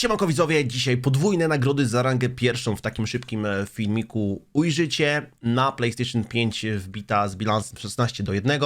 Siemanko widzowie, dzisiaj podwójne nagrody za rangę pierwszą w takim szybkim e, filmiku ujrzycie. Na PlayStation 5 wbita z bilansem 16 do 1,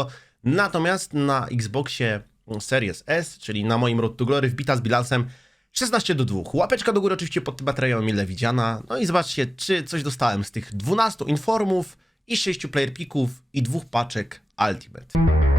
natomiast na Xboxie Series S, czyli na moim Road to Glory wbita z bilansem 16 do 2. Łapeczka do góry oczywiście pod tym materiałem mile widziana. No i zobaczcie, czy coś dostałem z tych 12 informów i 6 player picków i dwóch paczek Ultimate.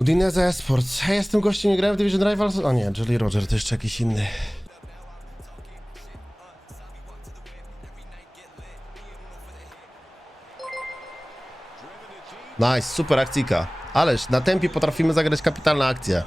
Udinese Esports. Ja jestem gościem, nie grałem w Division Rivals. O nie, Jolly Roger to jeszcze jakiś inny. Nice, super akcyjka. Ależ na tempie potrafimy zagrać kapitalna akcja.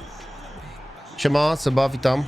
Siema, Seba, witam.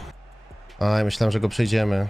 A, ja myślałem, że go przejdziemy.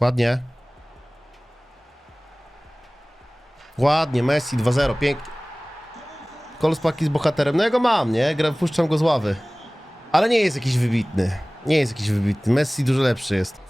Ładnie. Ładnie, Messi 2-0, pięknie. Kolspaki z bohaterem. No ja go mam, nie? Gra, puszczam go z ławy. Ale nie jest jakiś wybitny. Nie jest jakiś wybitny. Messi dużo lepszy jest.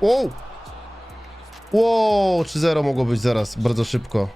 Wow! Wow, 3-0 mogło być zaraz, bardzo szybko.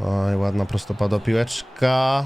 Oj, ładna prostopada piłeczka.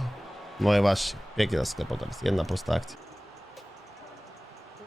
No i właśnie, pięknie na sklepu. Jedna prosta akcja.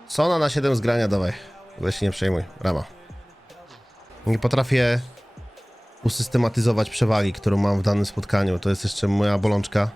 Sona na 7 zgrania, dawaj. Weź się nie przejmuj, rama. Nie potrafię usystematyzować przewagi, którą mam w danym spotkaniu. To jest jeszcze moja bolączka.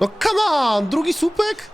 No come on! Drugi słupek?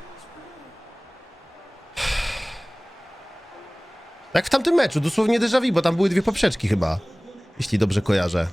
Jak w tamtym meczu, dosłownie déjà vu, bo tam były dwie poprzeczki chyba. Jeśli dobrze kojarzę.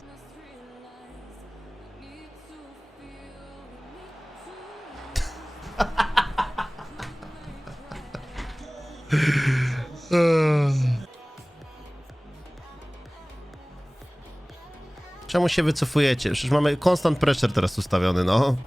Czemu się wycofujecie? Przecież mamy constant pressure teraz ustawiony, no.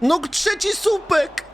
No trzeci słupek!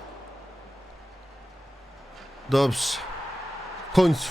Dobrze. W końcu.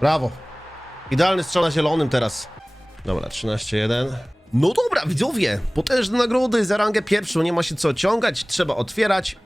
Brawo. Idealny strzał na zielonym teraz. Dobra, 13-1. No dobra, widzowie, potężne nagrody za rangę pierwszą, nie ma się co ciągać, trzeba otwierać.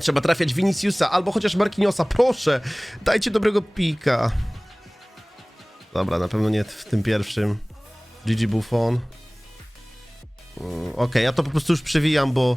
Trzeba trafiać Viniciusa albo chociaż Marquinhosa, proszę, dajcie dobrego pika. Dobra, na pewno nie w tym pierwszym. GG Buffon. Mm, Okej, ja to po prostu już przewijam, bo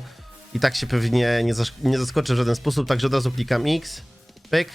i tak się pewnie nie, zask- nie zaskoczę w żaden sposób, także od razu klikam X. Pyk.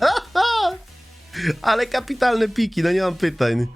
Ale kapitalne piki, no nie mam pytań.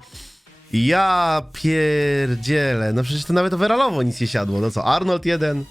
Ja pierdzielę, no przecież to nawet overallowo nic nie siadło. No co, Arnold 1.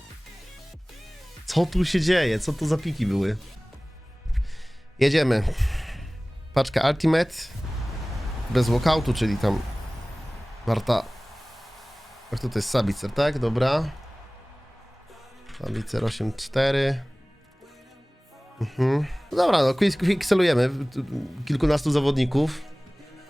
Co tu się dzieje? Co to za piki były? Jedziemy. Paczka Ultimate. Bez walkoutu, czyli tam warta... Ach, to jest Sabicer, tak? Dobra. Sabicer 8.4. Mhm. No dobra, no pikselujemy kilkunastu zawodników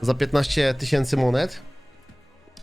za 15 tysięcy monet.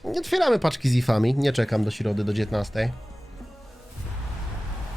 Nie otwieramy paczki z ifami, nie czekam do środy, do 19.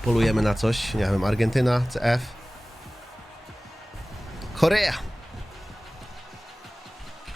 Polujemy na coś, nie wiem, Argentyna, CF. Korea!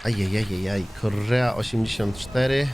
Ajajajajaj, Korea 84.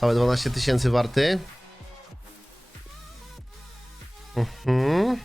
Całe 12 tysięcy warty. Mhm.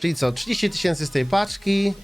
Czyli co, 30 tysięcy z tej paczki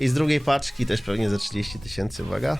i z drugiej paczki też pewnie za 30 tysięcy, uwaga.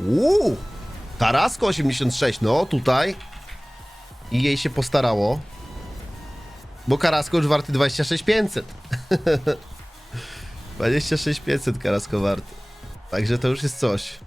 Uuu, Tarasko 86, no tutaj I jej się postarało. Bo Karasko już warty 26500. 26500 Karasko warty. Także to już jest coś.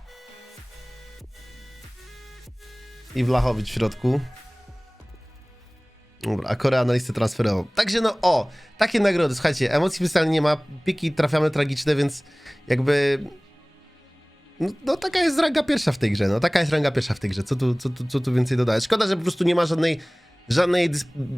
I Wlachowicz w środku. Dobra, a Korea na listę transferową. Także no o, takie nagrody, słuchajcie, emocji specjalnie nie ma, piki trafiamy tragiczne, więc jakby... No, no taka jest ranga pierwsza w tej grze, no taka jest ranga pierwsza w tej grze, co tu, co tu, co tu więcej dodać? Szkoda, że po prostu nie ma żadnej, żadnej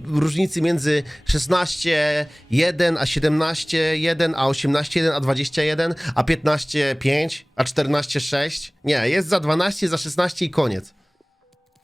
różnicy między 16, 1, a 17, 1, a 18, 1, a 21, a 15, 5, a 14, 6. Nie, jest za 12, za 16 i koniec.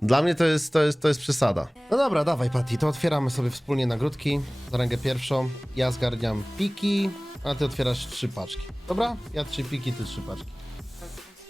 Dla mnie to jest, to jest, to jest przesada. No dobra, dawaj Patty, to otwieramy sobie wspólnie nagródki za rangę pierwszą. Ja zgarniam piki, a ty otwierasz trzy paczki. Dobra? Ja trzy piki, ty trzy paczki.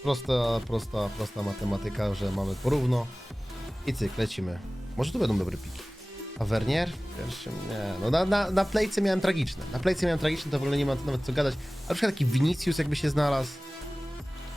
Prosta, prosta, prosta matematyka, że mamy porówno. I cyk, lecimy. Może tu będą dobre piki. A Vernier? Pierwszy, nie. No na, na, na playce miałem tragiczne. Na playce miałem tragiczne, to w ogóle nie ma nawet co gadać. A na przykład taki Vinicius jakby się znalazł.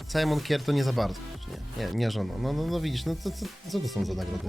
Simon Kier to nie za bardzo. Nie, nie, nie żono. No, no, no widzisz, no co, co, co to są za nagrody?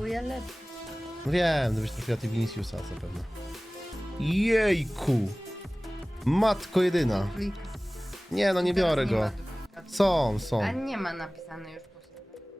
No wiem, gdybyś trafiła ty Viniciusa zapewne. Jejku! Matko jedyna. Nie, no nie biorę go. Są, są. A nie ma napisane już sobie.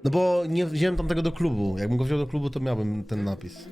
No bo nie wziąłem tam tego do klubu. Jakbym go wziął do klubu, to miałbym ten napis.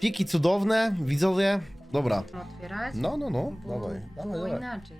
Piki cudowne, widzowie. Dobra. Otwierać? No, no, no. Było- Dawaj, dawaj, było dawaj. inaczej.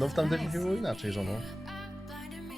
No w tamtej FIFA było inaczej, żono.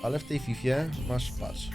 Ale w tej FIFA masz, patrz.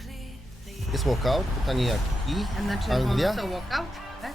Jest walkout, pytanie jaki? A na Anglia? to walkout? Tak?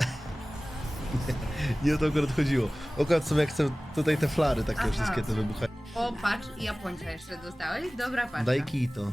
Nie o to akurat chodziło. Walkout są jak chcę tutaj te flary takie Aha. wszystkie te wybuchają. O, patrz, Japońca jeszcze dostałeś? Dobra, patrz. Daj to.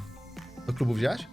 Do klubu wziąłeś?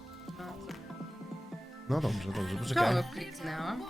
No, dobrze, dobrze, poczekaj. to kliknęłam.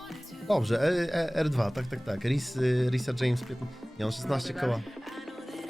Dobrze, e, e, R2, tak, tak, tak. Rhys, y, Risa James, 15, nie, on 16 Dobra. koła.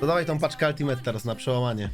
To dawaj tą paczkę Ultimate teraz na przełamanie.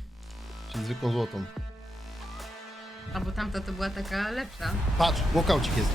Czyli zwykłą złotą. A bo tamta to była taka lepsza. Patrz, walkoucik jest.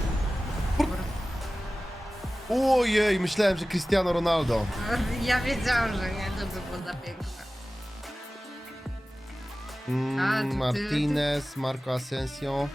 Dobra. Ojej, myślałem, że Cristiano Ronaldo. Ja wiedziałam, że nie, to by było za piękne. A, Mm, to ty- Martinez, Marco Asensio.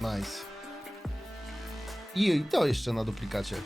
Nice. I to jeszcze na duplikacie.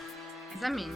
Zamień.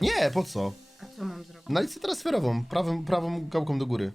Nie, po co? A co mam zrobić? Na listę transferową, prawą, prawą gałką do góry.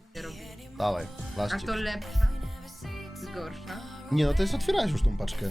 Dawaj, A to lepsza? Gorsza? Nie no, to jest otwierałeś już tą paczkę.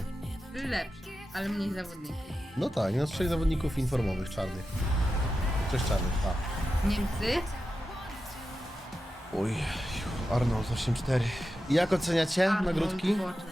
Lepsza, ale mniej zawodników. No tak, no z trzech zawodników informowych, czarnych. Cześć czarnych, a. Niemcy? Oj, Arnold 8-4. Jak oceniacie Arnold nagródki? Boczek.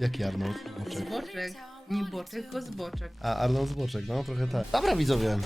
Jaki Arnold? Boczek. Zboczek. Nie boczek, tylko zboczek. A, Arnold z Boczek, no trochę tak. Dobra widzowie,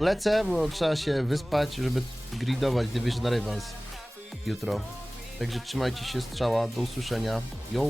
lecę, bo trzeba się wyspać, żeby gridować Division Rivals jutro. Także trzymajcie się strzała, do usłyszenia. Yo!